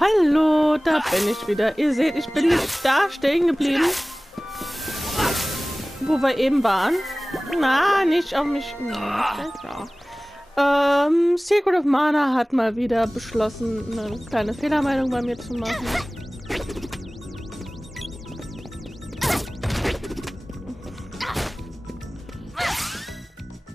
Hallo, da bin ich wieder. Ihr seht, ich bin nicht da stehen geblieben, wo wir eben waren. Na, nicht auf mich. Ja. Ähm, Secret of Mana hat mal wieder beschlossen, eine kleine Fehlermeldung bei mir zu machen.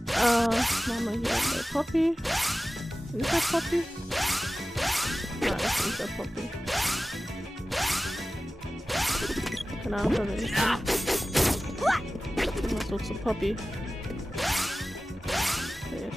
Äh, machen wir hier bei Poppy. Ist das Poppy? Ich Dieser Poppy. Keine Ahnung, wer bin ich denn? Immer so zu Poppy. Okay.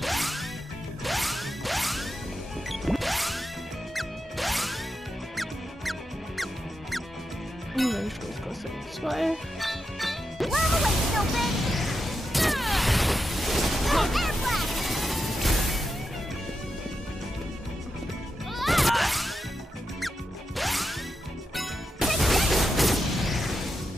Mensch, das kostet 2.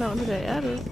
keiner today either.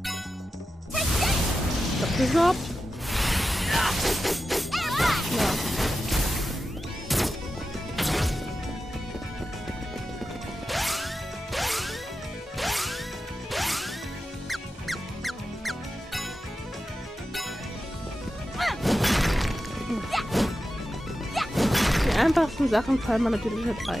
Einfachsten Sachen fallen mir natürlich nicht ein.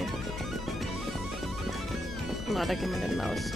Na, da gehen wir nicht hinaus.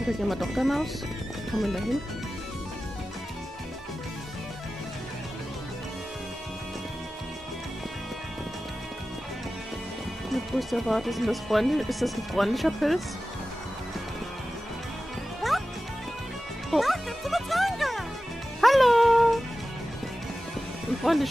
Oder gehen wir doch dann aus? Kommen wir da hin? Mit größter Erwartung sind das freundlich. Ist das ein freundlicher Pilz?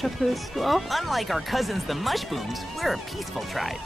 Ein Pilz. Du auch? Unlike our cousins the Mushbooms, we're a peaceful tribe.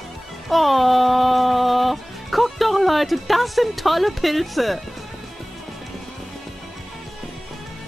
Oh, guckt doch Leute, das sind tolle Pilze.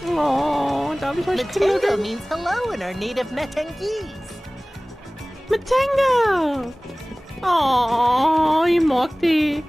Oh, darf ich euch Matango knuddeln? means hello in our native Metangese. Mit Tenga. Oh, ich mag die.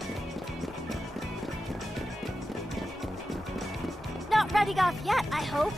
Not ready off yet, I hope.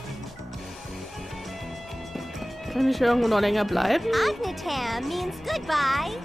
Kann ich irgendwo noch länger bleiben? Agnetam means goodbye.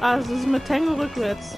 Also es ist mit Tango rückwärts.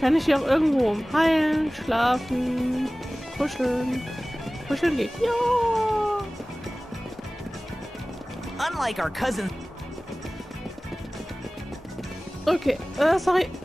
Kann ich hier auch irgendwo heilen, schlafen, kuscheln. Kuscheln geht. Ja. Unlike our cousins, Okay, äh, sorry.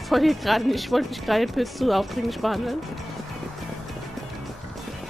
Ich wollte hier gerade nicht, ich wollte nicht gerade Pilz zu aufdringlich behandeln.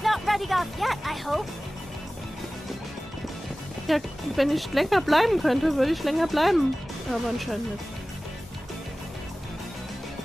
Not ready off yet, I hope. Ja, wenn ich länger bleiben könnte, würde ich länger bleiben. Aber anscheinend nicht.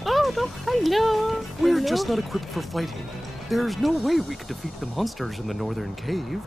Oh, doch, hallo. We're Hallo. just not equipped for fighting. There's no way we could defeat the monsters in the northern cave.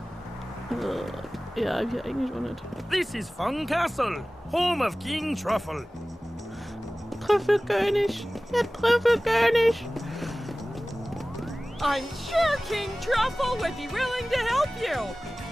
Äh, ja, wir eigentlich auch nicht. This is Fun Castle, home of King Truffle. Trüffelkönig. Der Trüffelkönig. I'm sure King Truffle would be willing to help you.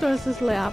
Das ist leer.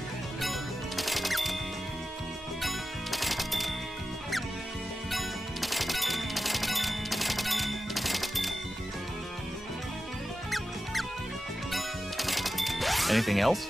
Anything else?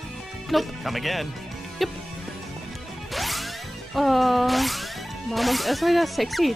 Nope. Come again. Yep. Uh, Mama's S-Rider sexy.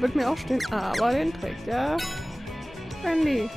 Wird mir auch stehen. Aber den trägt ja Randy.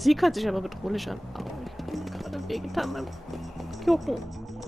Musik hört sich aber bedrohlich an. Au, ich bin gerade wehgetan beim Jucken.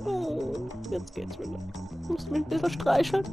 Oh, jetzt geht's wieder. Musst du mich ein bisschen streicheln?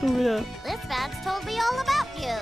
Du wieder. This man's told me all about you.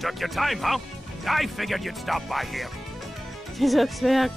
Took your time, huh? I figured you'd stop by here. Dieser Zwerg.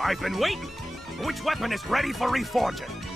I've been waiting. Which weapon is ready for reforging?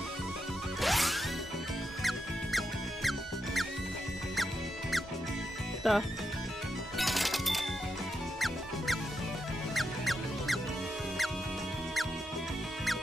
Da.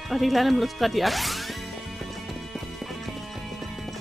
Oh, die Kleine benutzt gerade die Axt.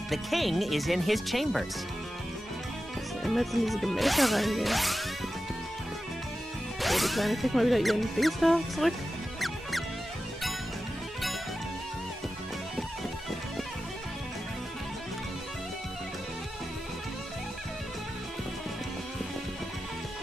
The king is in his chambers. Dass wir immer jetzt in diese Gemächer reingehen. So, die Kleine kriegt mal wieder ihren Dings da zurück.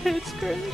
Pilzkönig.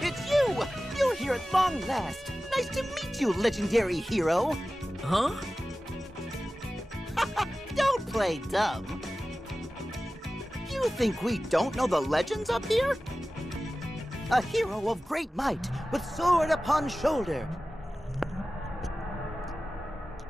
It's you! You're here at long last. Nice to meet you, legendary hero. Huh? Don't play dumb. You think we don't know the legends up here? A hero of great might, with sword upon shoulder.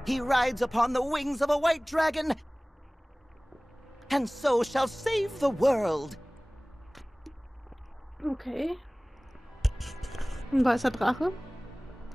He rides upon the wings of a white dragon, and so shall save the world. Okay. Ein weißer Drache.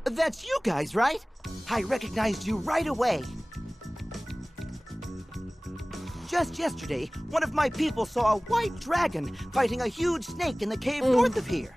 That's you guys, right? I recognized you right away. Just yesterday, one of my people saw a white dragon fighting a huge snake in the cave mm. north of here.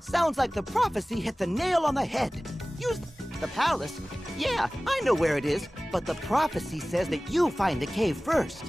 Sounds like the prophecy hit the nail on the head. Use the palace. Yeah, I know where it is, but the prophecy says that you find the cave first.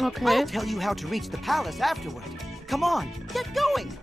Okay. I'll tell you how to reach the palace afterward. Come on, get going.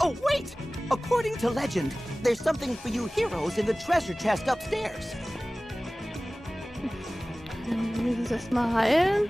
Oh, wait! According to legend, there's something for you heroes in the treasure chest upstairs. Wir müssen es erstmal heilen.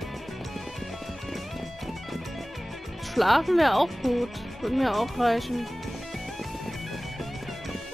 Schlafen wäre auch gut. Würde mir auch reichen.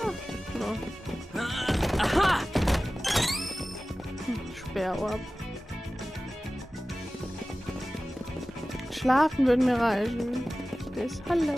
Ah, so. Aha! Sperrohr. Schlafen würde mir reichen. Das Hallo.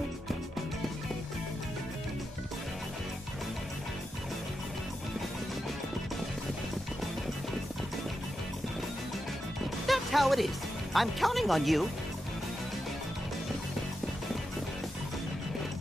That's how it is. I'm counting on you.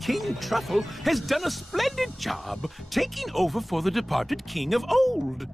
King Truffle has done a splendid job taking over for the departed king of old.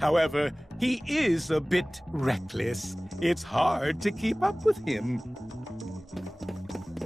However, he is a bit reckless. It's hard to keep up with him.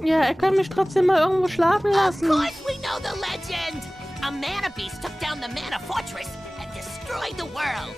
Ja, er kann mich trotzdem mal irgendwo schlafen Of course we know the legend! A mana beast took down the mana fortress and destroyed the world.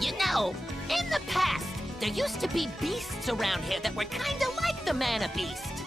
You know, in the past, there used to be beasts around here that were kinda like the mana beast.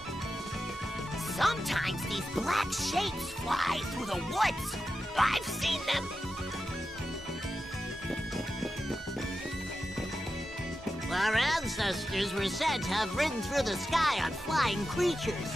Sometimes these black shapes fly through the woods. I've seen them. Our ancestors were said to have ridden through the sky on flying creatures.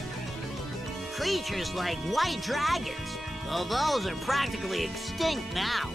Creatures like white dragons, though those are practically extinct now.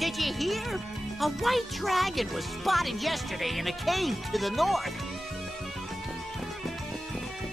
Did you hear? A white dragon was spotted yesterday in a cave to the north.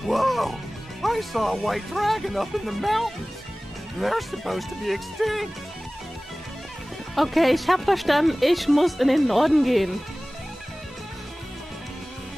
Whoa! I saw a white dragon up in the mountains. They're supposed to be extinct. Okay, ich habe verstanden. Ich muss in den Norden gehen.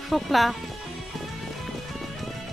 Schon klar.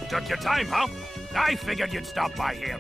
Took your time, huh? I figured you'd stop by here.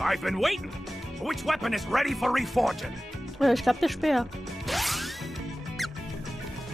I've been waiting. Which weapon is ready for reforging? Ja, ich glaube der Speer.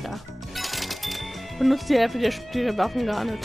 Ja. Benutzt die Hälfte der, der Waffen gar nicht.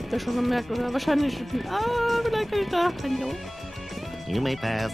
Habt ihr schon gemerkt, oder? Wahrscheinlich. Ah, vielleicht kann ich da. Auch. You may pass.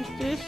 Richtig.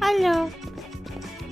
Hallo.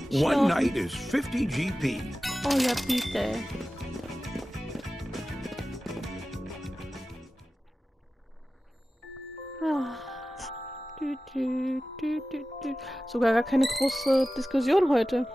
One Sure. night is 50 GP. Oh ja, bitte. Ah. Sogar gar keine große Diskussion heute.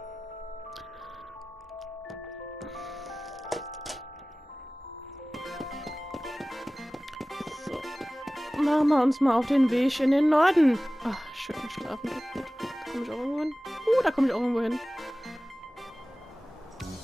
Uns mal auf den Weg in den Norden. Ach, schön schlafen. gut. Da komme ich auch irgendwo hin. Uh, da komme ich auch irgendwo hin.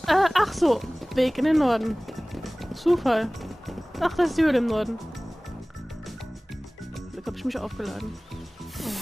Äh, ach so. Weg in den Norden. Zufall. Ach, das ist die Höhle im Norden. Glück habe ich mich aufgeladen. Oh.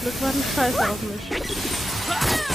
Glück war ein Scheiße auf mich.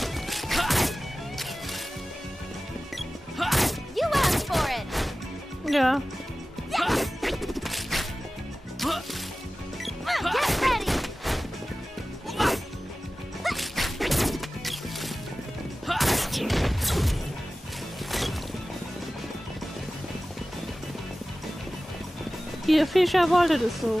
Ihr Fischer wolltet es so.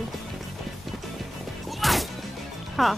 Ha.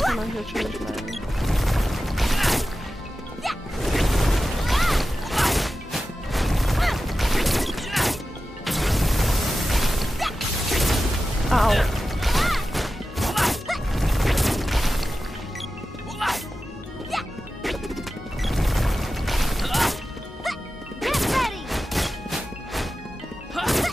Come on, he'll change my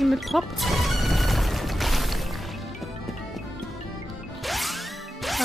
bisschen mit Pop.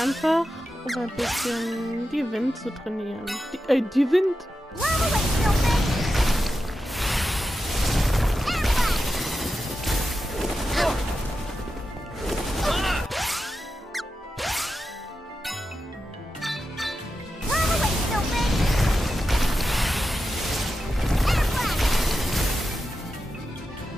Einfach, um ein bisschen die Wind zu trainieren. Die, äh, die Wind.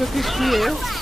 eu fiz que eu.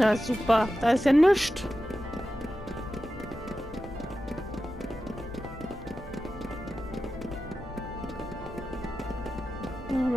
Na super, da ist ja nichts.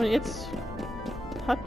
Jetzt hat.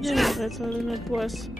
Ja, jetzt, weil ich nicht weiß.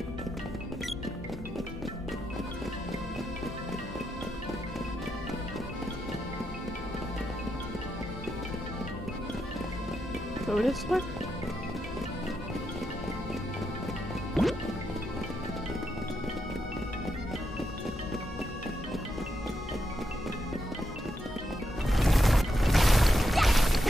Todesliste?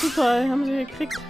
Zufall haben sie gekriegt.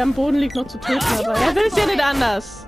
der am Boden liegt, noch zu töten, aber er will es ja nicht anders.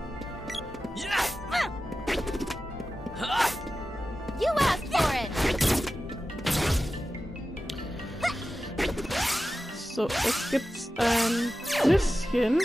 So, jetzt gibt's ein bisschen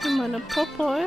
Für meine Popoi.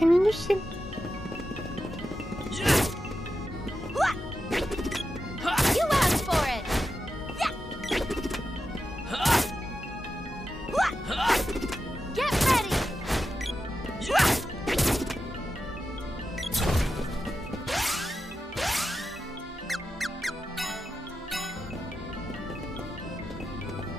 Ein Nüsschen.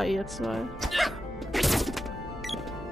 Ah, ihr zwei.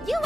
You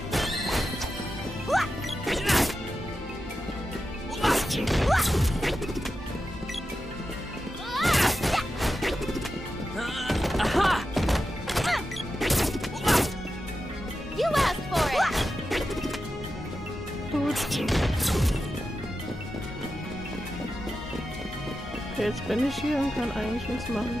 bin ich hier und kann eigentlich nichts machen.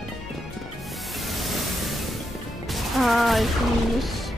Ah, ich muss.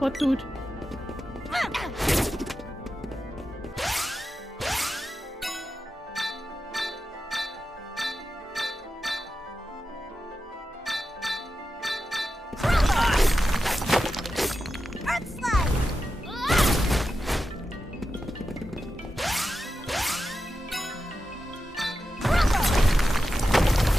What dude?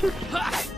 motherfucker!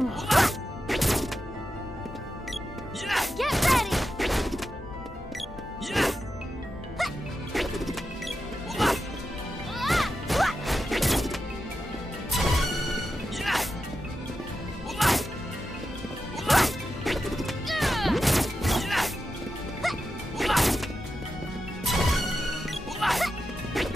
Ah!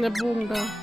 Ne Bogen da.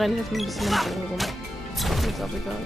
Renne jetzt ein bisschen rum. jetzt auch egal.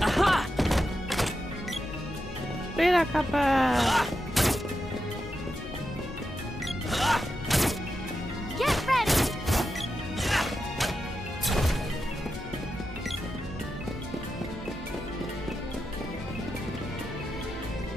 Aha! Federkappe!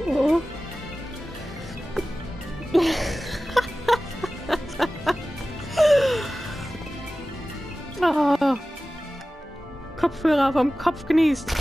Oh. Kopfhörer vom Kopf genießt.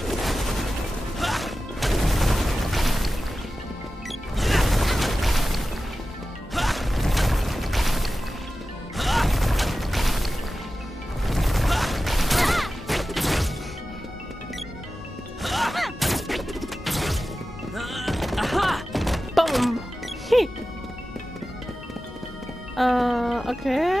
Äh, okay.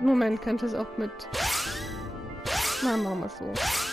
Moment, könnte es auch mit... Na, machen wir so.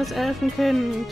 Kleines Elfenkind.